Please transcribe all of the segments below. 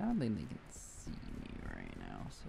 I don't think they can see me right now, so.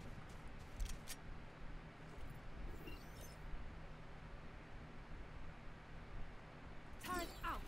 Turret out.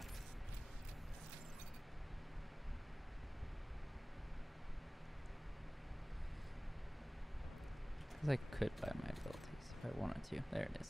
Because I could buy my abilities if I wanted to. There it is.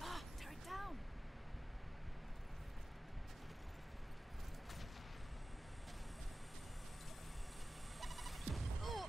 Ah, turret down. Oh.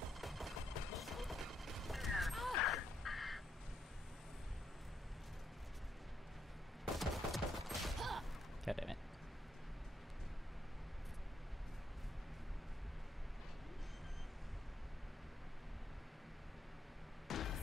Ah. God damn it.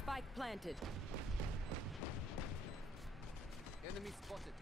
Spike planted. Enemy spotted.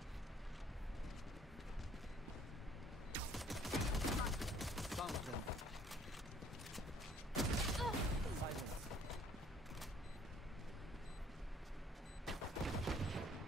Found them. Silence.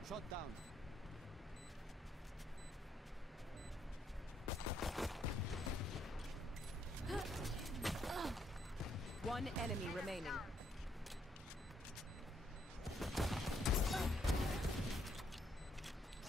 Shot down. One enemy remaining.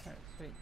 Alright, sweet.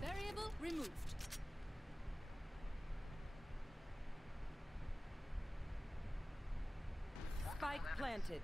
Variable removed. Spike planted.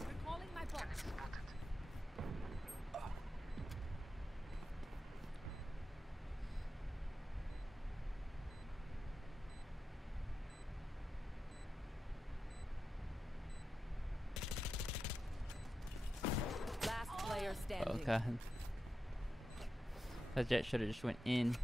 Recalling my bot. Last player Oh standing. god. That jet should have just went in.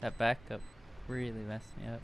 That backup really messed me up.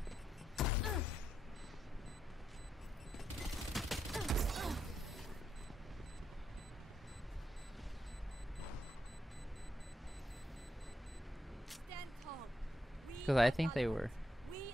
Because I think they were. Wait,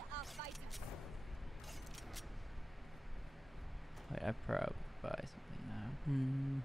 I probably buy something now. Hmm.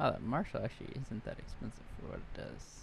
Oh, that Marshal actually isn't that expensive for what it does.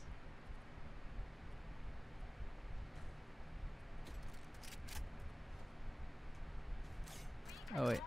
Oh wait.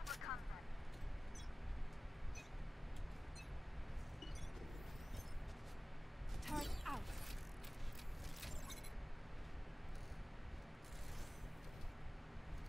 Turret out.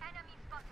Enemy spotted.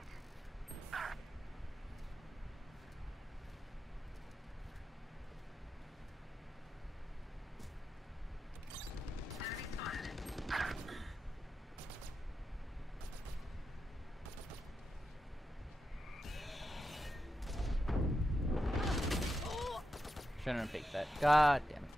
Shouldn't have picked that. God damn it.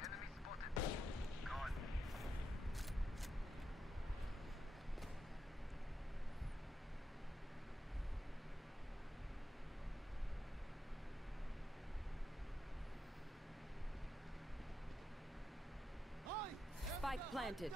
Spike planted.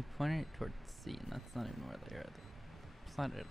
He pointed it towards C, and that's not even where they are. It's not it.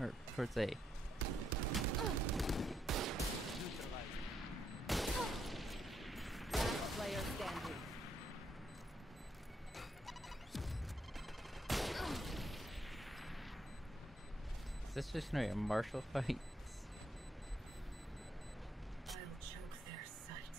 Or towards A. Is this just gonna be a martial fight? I'll choke their sight.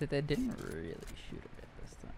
So they didn't really shoot at it this time.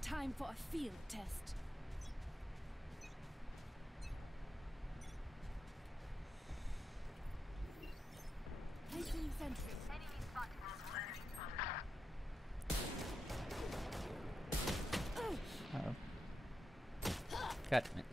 Time for a field test. Placing sentry. Oh. God damn it.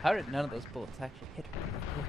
How did none of those bullets actually hit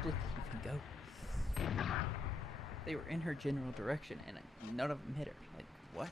her? Where did they even go? They were in her general direction and none of them hit her. Like, what?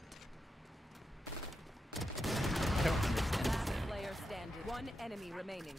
I don't understand. Last player standing. One enemy remaining.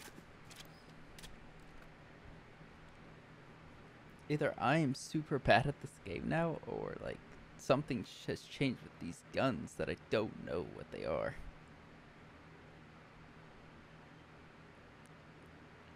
Either I am super bad at this game now, or like something has changed with these guns that I don't know what they are.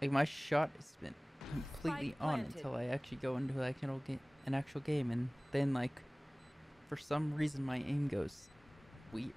Like my shot has been completely on until I actually go into like an, old ga- an actual game, and then like for some reason my aim goes weird.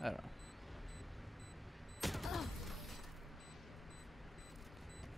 I don't know.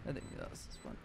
I think that this one.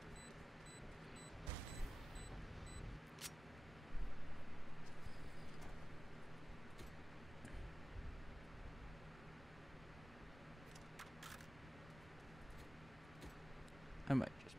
I might just.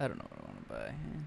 I don't know what I want to buy. eh.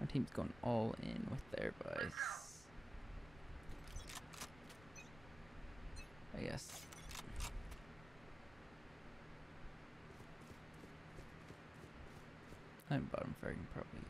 My team's going all in with their buys. I guess. I'm bottom fragging probably.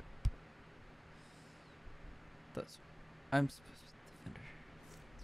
That's. I'm supposed to defender.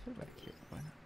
Let's it back here. Why not?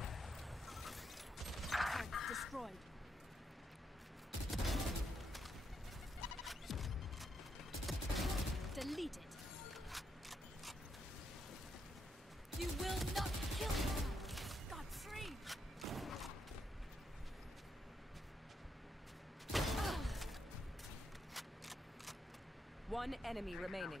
One enemy remaining.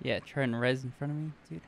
Yeah, try and res in front of me, dude.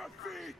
Your feet!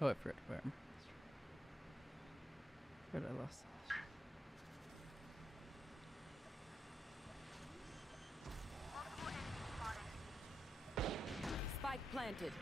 Oh, I forgot to wear 'em. Forgot I lost. those. Spike planted.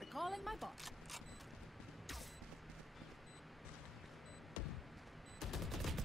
Recalling my bot.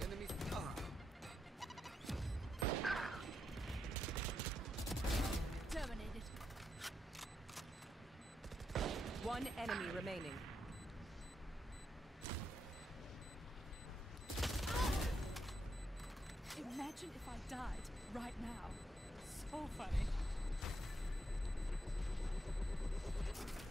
Enemy. Ah. Terminated. One enemy remaining. Imagine if I died right now. So funny.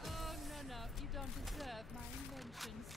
Oh, no, no. You don't deserve my inventions.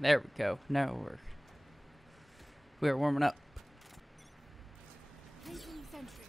There we go. Now we're we're warming up. Placing sentry.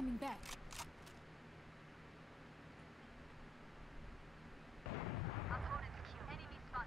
Coming back.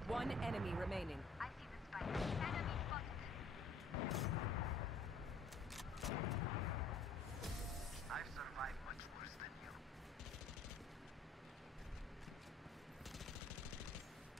One enemy remaining. I've survived much worse than you.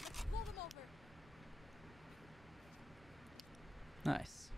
Let's blow them over. Nice.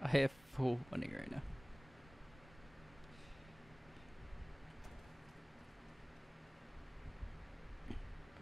I have full money right now.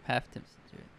Half tempted to do it.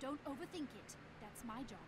Don't overthink it. That's my job.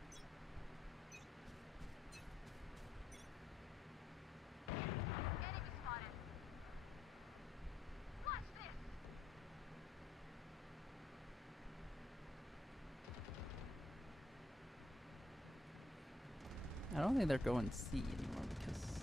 I don't think they're going C anymore because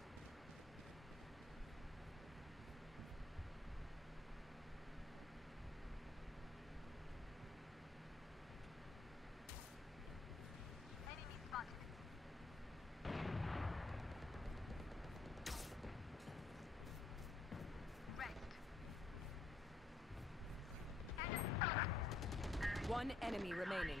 One enemy remaining.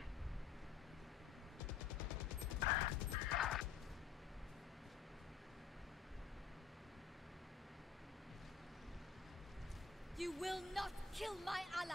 You will not kill my allies.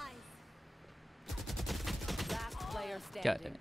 Last player God standing. damn it.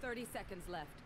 Thirty seconds left.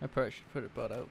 I probably should put it butt out.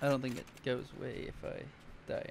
I don't think it goes away if I die.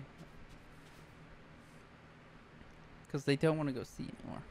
Because they don't want to go C anymore.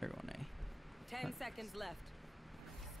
They're going A. Ten seconds left.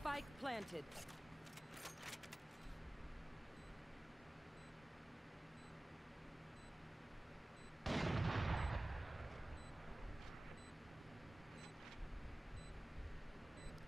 Spike planted.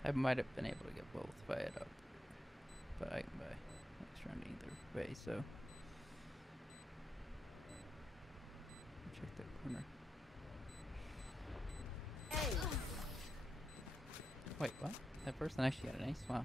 I might have been able to get both if I had up. But I can buy next round either way, so. Check that corner. Wait, what? That person actually got an ace? Wow.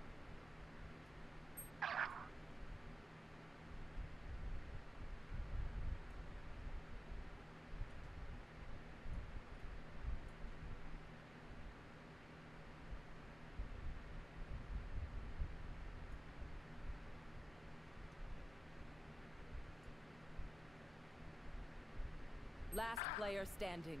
Last player standing.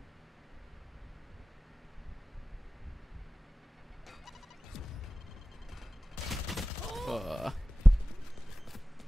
Uh,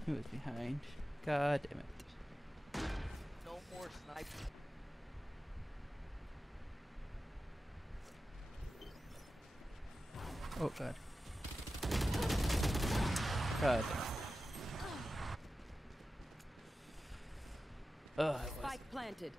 who was behind? God damn it. No more sniping. Oh god. God. Ugh. Spike planted.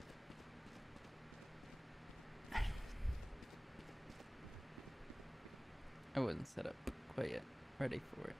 I wasn't set up quite yet, ready for it.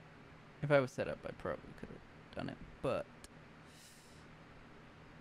If I was set up, I probably could have done it, but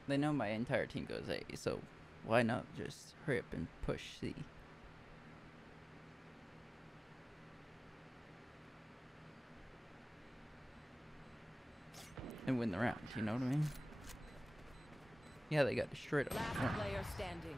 they know my entire team goes A, so why not just hurry up and push C? And win the round, you know what I mean? Yeah, they got destroyed on Last player standing.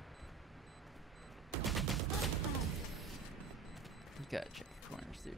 Don't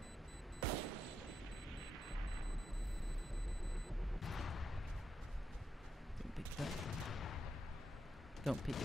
pick that. Don't pick it.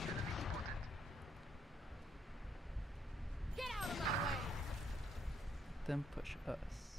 Get out of my way! Then push us.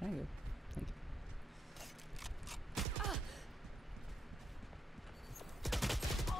There you go. Thank you.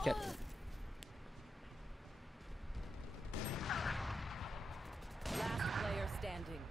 Get them. Last player standing.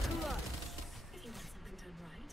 If you want something done right,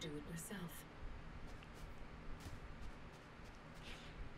do it yourself.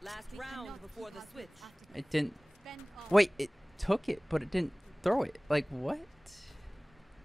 Last round before the switch. It didn't. Wait, it took it, but it didn't throw it. Like what?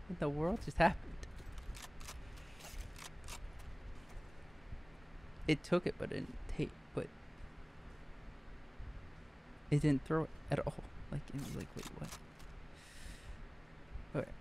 What the world just happened? It took it, but it didn't take. But it didn't throw it at all. Like it was like, wait, what? Okay.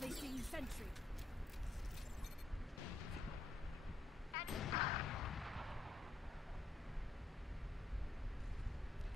Placing sentry.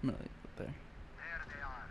I'm gonna leave it there. There they are.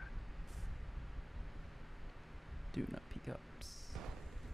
Do not pick ups.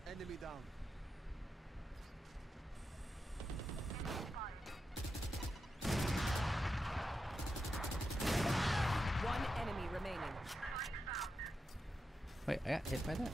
Enemy down. One enemy remaining. Wait, I got hit by that.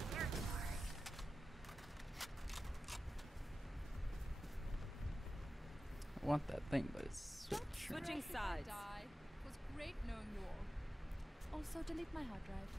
I want that thing, but it's switch. Switching Stress I sides. die. It was great knowing you all. Also, delete my hard drive.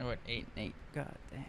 Oh, at eight and eight. God damn it.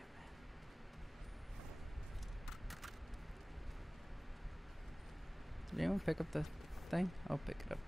Did anyone pick up the thing? I'll pick it up.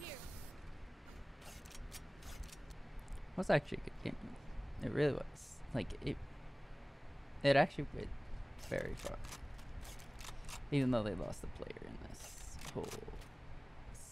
Here. It was actually a good game. It really was. Like it. It actually went very far. Even though they lost the player in this whole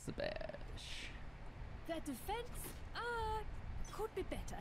smash. The defense, uh, could be better.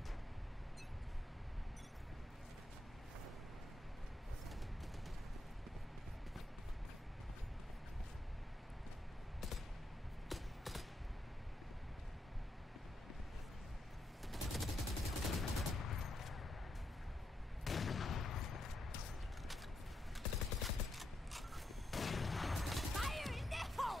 Fire in the hole!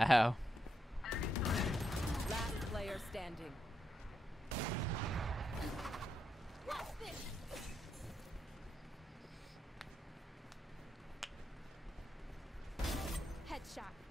Ow. Last player standing. Headshot.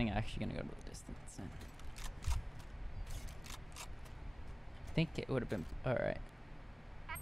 Thing actually gonna go to the distance. I think it would have been alright. Let's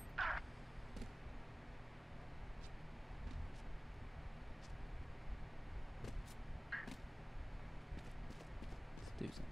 do something.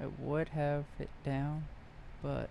I would have it down, but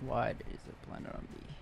why is it planted on B?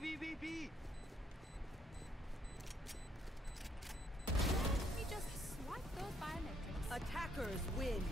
B, B, B, B. We just swipe those biometrics. Attackers win.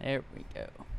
There we go.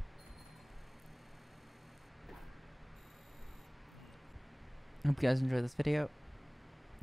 Hope you guys enjoyed this video.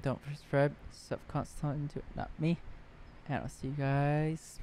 Don't subscribe, sub content to it, not me. And I'll see you guys